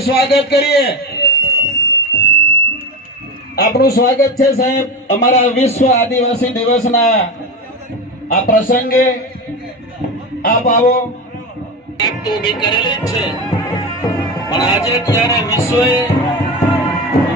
સ્વાગત આપણું સ્વાગત છે સાહેબ. અમારા વિશ્વ આદિવાસી દિવસના આ પ્રસંગે આપ આવો. તો બી કરેલી છે. પણ આજે ત્યારે વિશ્વએ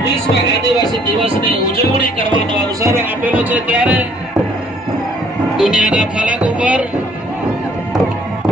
વિશ્વ આદિવાસી દિવસની ઉજવણી કરવાનો અવસર આપેલો છે ત્યારે દુનિયાના ફલક ઉપર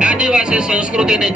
આદિવાસી સંસ્કૃતિની